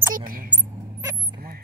stick. Come on.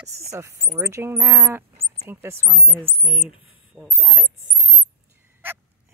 This is a foraging mat. I think this one is made for rabbits.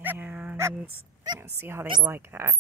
And see how they like that.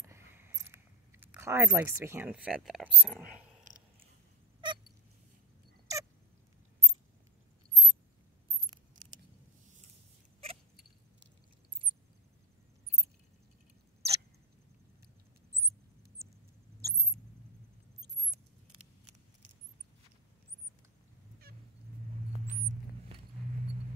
Clyde likes to be hand fed though, so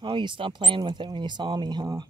Oh, you stopped playing with it when you saw me, huh?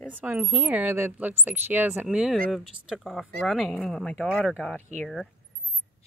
This one here that looks like she hasn't moved just took off running when my daughter got here.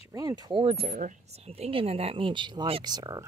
She ran towards her, so I'm thinking that that means she likes her.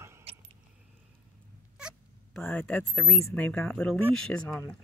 But that's the reason they've got little leashes on them.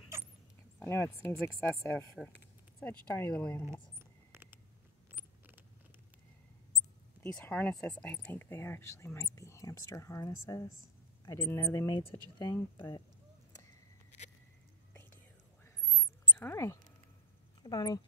I know it seems excessive for such tiny little animals. These harnesses, I think they actually might be hamster harnesses. I didn't know they made such a thing, but they do. Hi. Bonnie.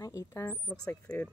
Can I eat that? It looks like food.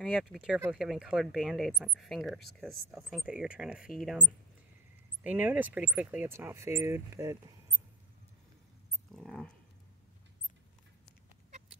And you have to be careful if you have any colored band-aids on your fingers because they'll think that you're trying to feed them. They notice pretty quickly it's not food, but, you know.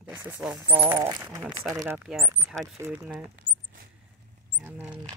This is a little ball. I haven't set it up yet. We had food in it. And then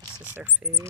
this is their food.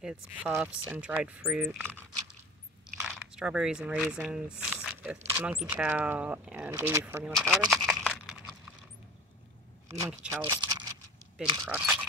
It's puffs and dried fruit, strawberries and raisins, with monkey chow and baby formula powder. monkey chow has been crushed.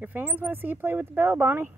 Your fans want to see you play with the bell, Bonnie.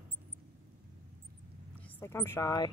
She's like, I'm shy.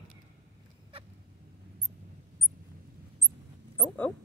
Oh, oh.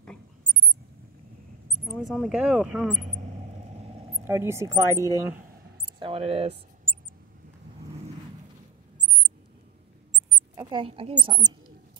Always on the go, huh? Oh, do you see Clyde eating? Is that what it is? Okay, I'll give you something.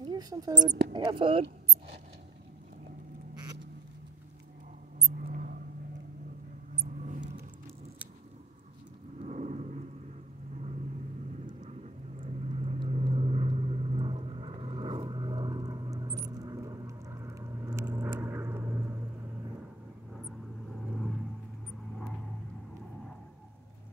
I'll give you some food. I got food.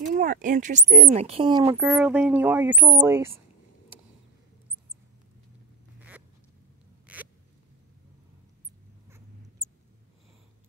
You're more interested in the camera girl than you are your toys.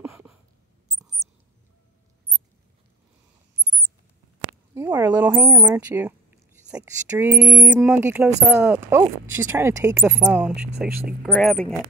you are a little ham, aren't you? She's like extreme monkey close up. Oh, she's trying to take the phone. She's actually grabbing it.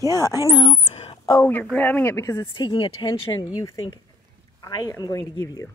Yeah, I know. Oh, you're grabbing it because it's taking attention you think I am going to give you.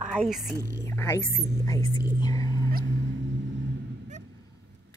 I see, I see, I see.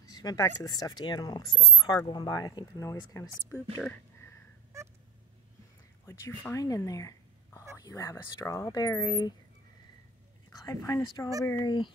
She went back to the stuffed animal because there's a car going by. I think the noise kind of spooked her. What'd you find in there? Oh, you have a strawberry. Did Clyde find a strawberry?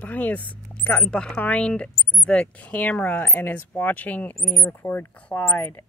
Bonnie has gotten behind the camera and is watching me record Clyde.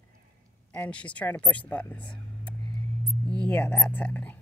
And she's trying to push the buttons. Yeah, that's happening.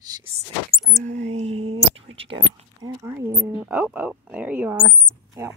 She's like, right, where'd you go? Where are you? Oh, oh, there you are. Yep.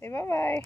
Say bye-bye.